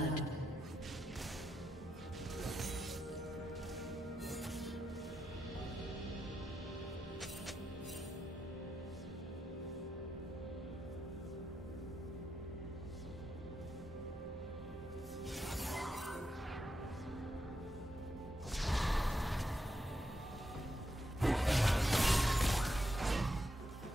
blood.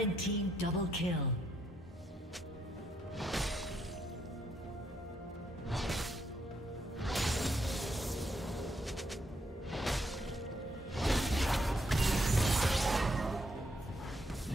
Red team double kill.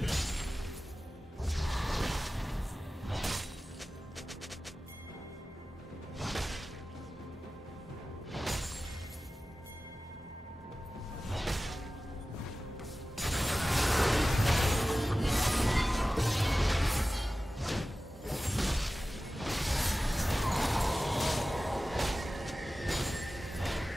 Yeah.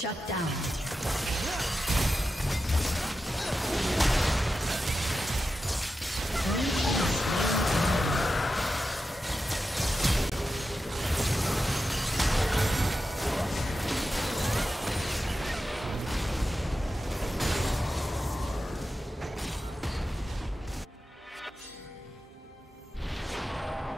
Shut down.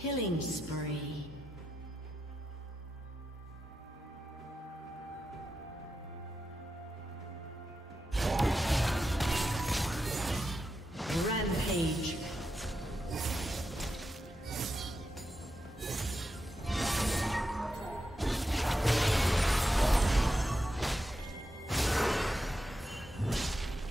Killing spree.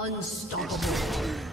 Unstoppable.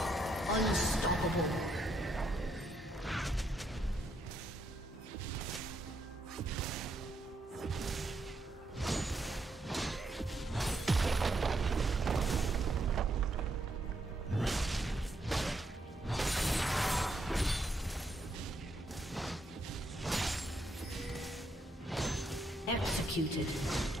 Executed.